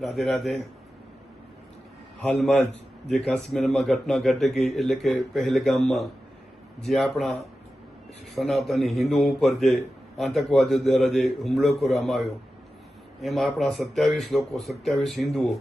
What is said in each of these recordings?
રાધે રાધે. હાલમાં જ જે કાશ્મીરમાં ઘટના ઘટી ગઈ એટલે કે પહેલગામમાં જે આપણા સનાતની હિન્દુઓ ઉપર જે આતંકવાદીઓ દ્વારા જે હુમલો કરવામાં આવ્યો, એમાં આપણા સત્યાવીસ લોકો, સત્યાવીસ હિન્દુઓ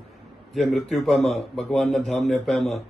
જે મૃત્યુ પામ્યા, ભગવાનના ધામને પામ્યા,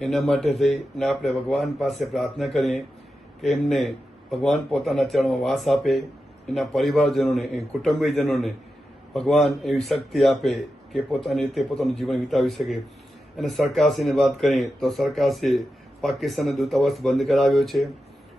એના માટે થઈને આપણે ભગવાન પાસે પ્રાર્થના કરીએ કે એમને ભગવાન પોતાના ચરણમાં વાસ આપે, એના પરિવારજનોને, એ કુટુંબીજનોને ભગવાન એવી શક્તિ આપે કે પોતાની રીતે પોતાનું જીવન વિતાવી શકે. અને સરકારશ્રીની વાત કરીએ તો સરકારશ્રીએ પાકિસ્તાનનો દૂતાવાસ બંધ કરાવ્યો છે.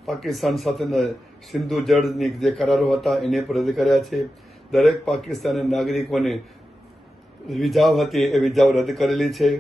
પાકિસ્તાન સાથેના સિંધુ જળની જે કરારો હતા એને પણ રદ કર્યા છે. દરેક પાકિસ્તાની નાગરિકોને વિઝાઓ હતી એ વિઝાઓ રદ કરેલી છે.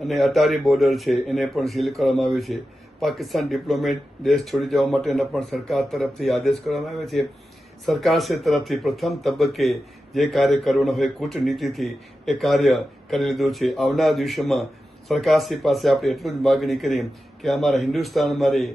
અને અટારી બોર્ડર છે એને પણ સીલ કરવામાં આવ્યું છે. પાકિસ્તાન ડિપ્લોમેટ દેશ છોડી જવા માટેના પણ સરકાર તરફથી આદેશ કરવામાં આવ્યો છે. સરકારશ્રી તરફથી પ્રથમ તબક્કે જે કાર્ય કરવાનું હોય કૂટનીતિથી એ કાર્ય કરી લીધું છે. આવનાર દિવસોમાં સરકારશ્રી પાસે આપણે એટલું જ માગણી કરી કે અમારા હિન્દુસ્તાનમાં મારી,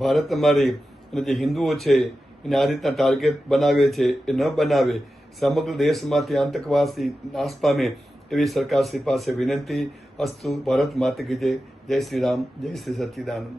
ભારત મારી અને જે હિન્દુઓ છે એને આ રીતના ટાર્ગેટ બનાવે છે એ ન બનાવે, સમગ્ર દેશમાંથી આતંકવાદથી નાશ પામે એવી સરકારશ્રી પાસે વિનંતી, અસ્તુ, ભારત માતા કી જય શ્રી રામ, જય શ્રી સચ્ચિદાનંદ